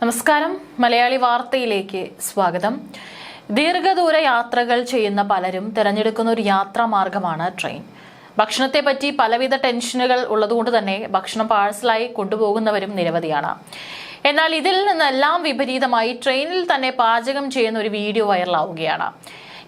നമസ്കാരം. മലയാളി വാർത്തയിലേക്ക് സ്വാഗതം. ദീർഘദൂര യാത്രകൾ ചെയ്യുന്ന പലരും തിരഞ്ഞെടുക്കുന്ന ഒരു യാത്രാ മാർഗമാണ് ട്രെയിൻ. ഭക്ഷണത്തെ പറ്റി പലവിധ ടെൻഷനുകൾ ഉള്ളതുകൊണ്ട് തന്നെ ഭക്ഷണം പാഴ്സലായി കൊണ്ടുപോകുന്നവരും നിരവധിയാണ്. എന്നാൽ ഇതിൽ നിന്നെല്ലാം വിപരീതമായി ട്രെയിനിൽ തന്നെ പാചകം ചെയ്യുന്ന ഒരു വീഡിയോ വൈറലാവുകയാണ്.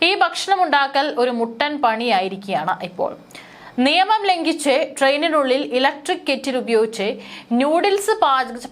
ഈ ഭക്ഷണം ഉണ്ടാക്കൽ ഒരു മുട്ടൻ പണിയായിരിക്കുകയാണ് ഇപ്പോൾ. നിയമം ലംഘിച്ച് ട്രെയിനിനുള്ളിൽ ഇലക്ട്രിക് കെറ്റിൽ ഉപയോഗിച്ച് ന്യൂഡിൽസ്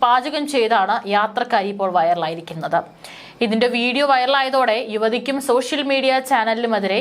പാചകം ചെയ്താണ് യാത്രക്കാരി ഇപ്പോൾ വൈറലായിരിക്കുന്നത്. ഇതിന്റെ വീഡിയോ വൈറലായതോടെ യുവതിക്കും സോഷ്യൽ മീഡിയ ചാനലിനുമെതിരെ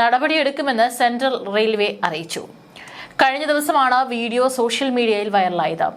നടപടിയെടുക്കുമെന്ന് സെൻട്രൽ റെയിൽവേ അറിയിച്ചു. കഴിഞ്ഞ ദിവസമാണ് വീഡിയോ സോഷ്യൽ മീഡിയയിൽ വൈറലായത്.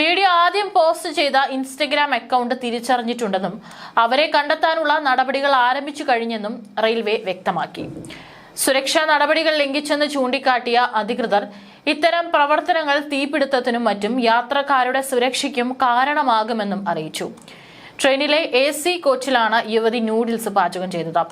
വീഡിയോ ആദ്യം പോസ്റ്റ് ചെയ്ത ഇൻസ്റ്റഗ്രാം അക്കൗണ്ട് തിരിച്ചറിഞ്ഞിട്ടുണ്ടെന്നും അവരെ കണ്ടെത്താനുള്ള നടപടികൾ ആരംഭിച്ചു കഴിഞ്ഞെന്നും റെയിൽവേ വ്യക്തമാക്കി. സുരക്ഷാ നടപടികൾ ലംഘിച്ചെന്ന് ചൂണ്ടിക്കാട്ടിയ അധികൃതർ ഇത്തരം പ്രവർത്തനങ്ങൾ തീപിടുത്തത്തിനും മറ്റും യാത്രക്കാരുടെ സുരക്ഷയ്ക്കും കാരണമാകുമെന്നും അറിയിച്ചു. ട്രെയിനിലെ എ സി കോച്ചിലാണ് യുവതി ന്യൂഡിൽസ് പാചകം ചെയ്തത്.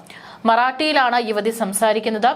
മറാഠിയിലാണ് യുവതി സംസാരിക്കുന്നത്.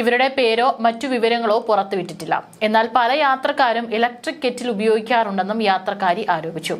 ഇവരുടെ പേരോ മറ്റു വിവരങ്ങളോ പുറത്തുവിട്ടിട്ടില്ല. എന്നാൽ പല യാത്രക്കാരും ഇലക്ട്രിക് കെറ്റിൽ ഉപയോഗിക്കാറുണ്ടെന്നും യാത്രക്കാരി ആരോപിച്ചു.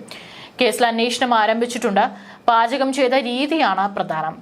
കേസിൽ അന്വേഷണം ആരംഭിച്ചിട്ടുണ്ട്. പാചകം ചെയ്ത രീതിയാണ് പ്രധാനം.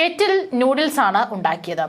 കെറ്റിൽ നൂഡിൽസ് ആണ് ഉണ്ടാക്കിയത്.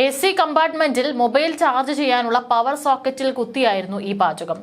എ സി കമ്പാർട്ട്മെന്റിൽ മൊബൈൽ ചാർജ് ചെയ്യാനുള്ള പവർ സോക്കറ്റിൽ കുത്തിയായിരുന്നു ഈ പാചകം.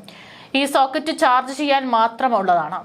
ഈ സോക്കറ്റ് ചാർജ് ചെയ്യാൻ മാത്രമുള്ളതാണ്.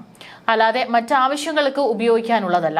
അല്ലാതെ മറ്റാവശ്യങ്ങൾക്ക് ഉപയോഗിക്കാനുള്ളതല്ല.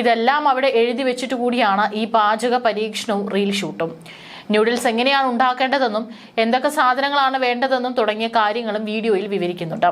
ഇതെല്ലാം അവിടെ എഴുതി വെച്ചിട്ട് കൂടിയാണ് ഈ പാചക പരീക്ഷണവും റീൽ ഷൂട്ടും. ന്യൂഡിൽസ് എങ്ങനെയാണ് ഉണ്ടാക്കേണ്ടതെന്നും എന്തൊക്കെ സാധനങ്ങളാണ് വേണ്ടതെന്നും തുടങ്ങിയ കാര്യങ്ങളും വീഡിയോയിൽ വിവരിക്കുന്നുണ്ട്.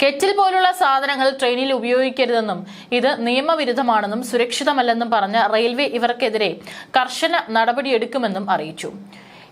കെറ്റിൽ പോലുള്ള സാധനങ്ങൾ ട്രെയിനിൽ ഉപയോഗിക്കരുതെന്നും ഇത് നിയമവിരുദ്ധമാണെന്നും സുരക്ഷിതമല്ലെന്നും പറഞ്ഞ റെയിൽവേ ഇവർക്കെതിരെ കർശന നടപടിയെടുക്കുമെന്നും അറിയിച്ചു.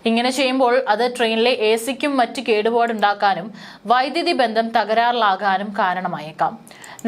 ഇങ്ങനെ ചെയ്യുമ്പോൾ അത് ട്രെയിനിലെ എ സിക്കും മറ്റ് കേടുപാടുണ്ടാക്കാനും വൈദ്യുതി ബന്ധം തകരാറിലാകാനും കാരണമായേക്കാം.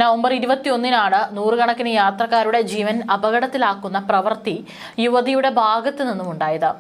നവംബർ ഇരുപത്തിയൊന്നിനാണ് നൂറുകണക്കിന് യാത്രക്കാരുടെ ജീവൻ അപകടത്തിലാക്കുന്ന പ്രവൃത്തി യുവതിയുടെ ഭാഗത്തു നിന്നും ഉണ്ടായത്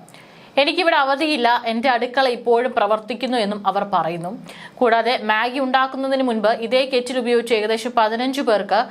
എനിക്കിവിടെ അവധിയില്ല. എന്റെ അടുക്കള ഇപ്പോഴും പ്രവർത്തിക്കുന്നു എന്നും അവർ പറയുന്നു. കൂടാതെ മാഗി ഉണ്ടാക്കുന്നതിന് മുൻപ് ഇതേ കെറ്റിൽ ഉപയോഗിച്ച് ഏകദേശം പതിനഞ്ച് പേർക്ക്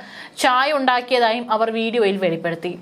ചായ ഉണ്ടാക്കിയതായും അവർ വീഡിയോയിൽ വെളിപ്പെടുത്തി.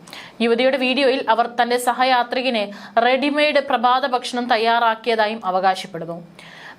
യുവതിയുടെ വീഡിയോയിൽ അവർ തന്റെ സഹയാത്രികനെ റെഡിമെയ്ഡ് പ്രഭാത ഭക്ഷണം തയ്യാറാക്കിയതായും അവകാശപ്പെടുന്നു.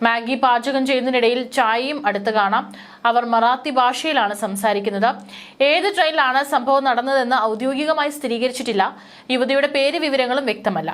മാഗി പാചകം ചെയ്യുന്നതിനിടയിൽ ചായയും അടുത്ത് കാണാം. അവർ മറാത്തി ഭാഷയിലാണ് സംസാരിക്കുന്നത്. ഏത് ട്രെയിനിലാണ് സംഭവം നടന്നതെന്ന് ഔദ്യോഗികമായി സ്ഥിരീകരിച്ചിട്ടില്ല. യുവതിയുടെ പേര് വിവരങ്ങളും വ്യക്തമല്ല.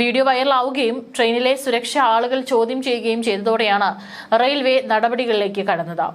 വീഡിയോ വൈറലാവുകയും ട്രെയിനിലെ സുരക്ഷ ആളുകൾ ചോദ്യം ചെയ്യുകയും ചെയ്തതോടെയാണ് റെയിൽവേ നടപടികളിലേക്ക് കടന്നത്.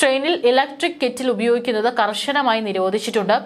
ട്രെയിനിൽ ഇലക്ട്രിക് കെറ്റിൽ ഉപയോഗിക്കുന്നത് കർശനമായി നിരോധിച്ചിട്ടുണ്ട്.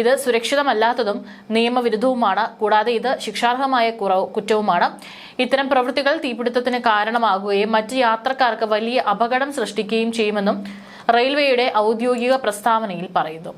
ഇത് സുരക്ഷിതമല്ലാത്തതും നിയമവിരുദ്ധവുമാണ്. കൂടാതെ ഇത് ശിക്ഷാർഹമായ കുറവ് കുറ്റവുമാണ്. ഇത്തരം പ്രവൃത്തികൾ തീപിടുത്തത്തിന് കാരണമാകുകയും മറ്റ് യാത്രക്കാർക്ക് വലിയ അപകടം സൃഷ്ടിക്കുകയും ചെയ്യുമെന്നും റെയിൽവേയുടെ ഔദ്യോഗിക പ്രസ്താവനയിൽ പറയുന്നു.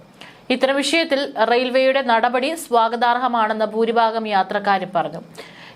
ഇത്തരം വിഷയത്തിൽ റെയിൽവേയുടെ നടപടി സ്വാഗതാർഹമാണെന്ന് ഭൂരിഭാഗം യാത്രക്കാരും പറഞ്ഞു.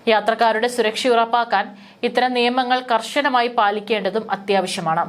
യാത്രക്കാരുടെ സുരക്ഷ ഉറപ്പാക്കാൻ ഇത്തരം നിയമങ്ങൾ കർശനമായി പാലിക്കേണ്ടതും അത്യാവശ്യമാണ്.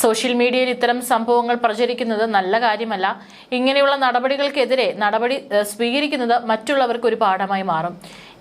സോഷ്യൽ മീഡിയയിൽ ഇത്തരം സംഭവങ്ങൾ പ്രചരിക്കുന്നത് നല്ല കാര്യമല്ല. ഇങ്ങനെയുള്ള നടപടികൾക്കെതിരെ നടപടി സ്വീകരിക്കുന്നത് മറ്റുള്ളവർക്ക് ഒരു പാഠമായി മാറും.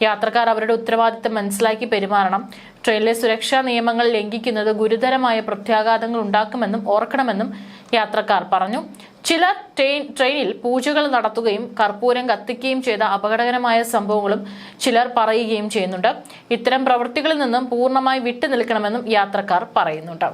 യാത്രക്കാർ അവരുടെ ഉത്തരവാദിത്തം മനസ്സിലാക്കി പെരുമാറണം. ട്രെയിനിലെ സുരക്ഷാ നിയമങ്ങൾ ലംഘിക്കുന്നത് ഗുരുതരമായ പ്രത്യാഘാതങ്ങൾ ഉണ്ടാക്കുമെന്നും ഓർക്കണമെന്നും യാത്രക്കാർ പറഞ്ഞു. ചില ട്രെയിൻ ട്രെയിനിൽ പൂജകൾ നടത്തുകയും കർപ്പൂരം കത്തിക്കുകയും ചെയ്ത അപകടകരമായ സംഭവങ്ങളും ചിലർ പറയുകയും ചെയ്യുന്നുണ്ട്. ഇത്തരം പ്രവൃത്തികളിൽ നിന്നും പൂർണമായി വിട്ടുനിൽക്കണമെന്നും യാത്രക്കാർ പറയുന്നുണ്ട്.